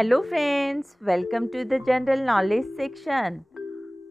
Hello, friends, welcome to the general knowledge section.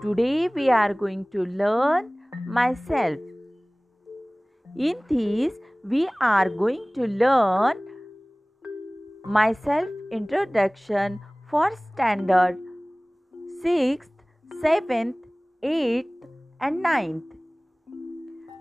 Today, we are going to learn myself. In this, we are going to learn myself introduction for standard 6th, 7th, 8th, and 9th.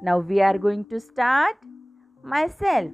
Now, we are going to start myself.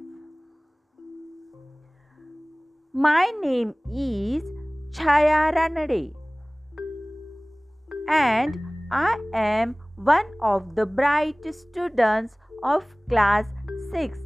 My name is Chaya Ranade and I am one of the bright students of class 6th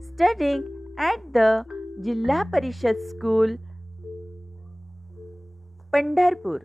studying at the Jilla Parishad School Pandharpur.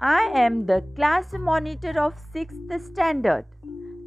I am the class monitor of 6th standard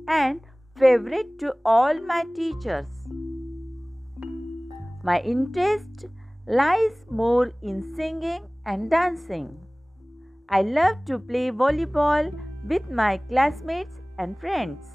and favorite to all my teachers. My interest lies more in singing and dancing. I love to play volleyball with my classmates and friends.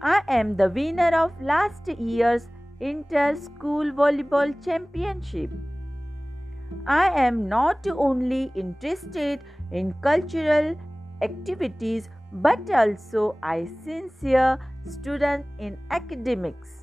I am the winner of last year's inter school volleyball championship. I am not only interested in cultural activities but also a sincere student in academics.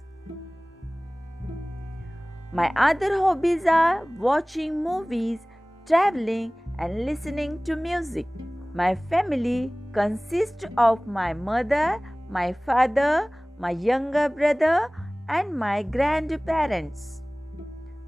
My other hobbies are watching movies, traveling, and listening to music. My family consists of my mother, my father, my younger brother, and my grandparents.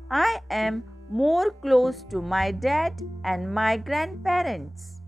I am more close to my dad and my grandparents.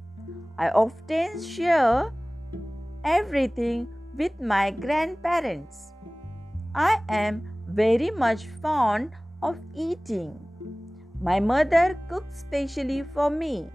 I often share everything with my grandparents. I am very much fond of eating. My mother cooks specially for me.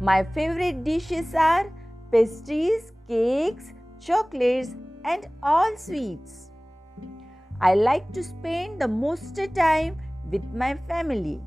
My favorite dishes are pastries, cakes, chocolates, and all sweets. I like to spend the most time with my family.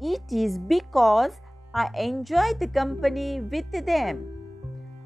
It is because I enjoy the company with them.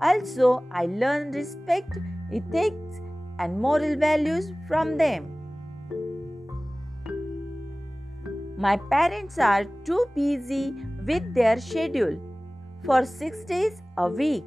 Also, I learn respect, ethics, and moral values from them. My parents are too busy with their schedule for six days a week.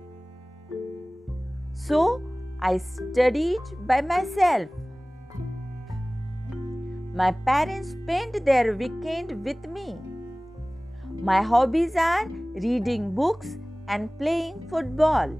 So I studied by myself. My parents spent their weekend with me. My hobbies are reading books and playing football.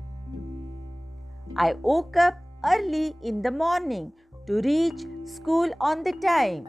I woke up early in the morning to reach school on the time.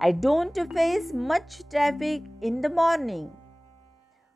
I don't face much traffic in the morning.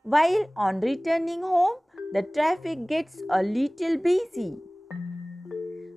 While on returning home, the traffic gets a little busy.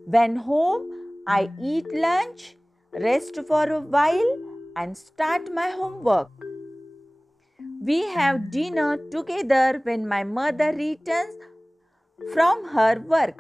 When home, I eat lunch, rest for a while, and start my homework. We have dinner together when my mother returns from her work.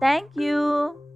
Thank you.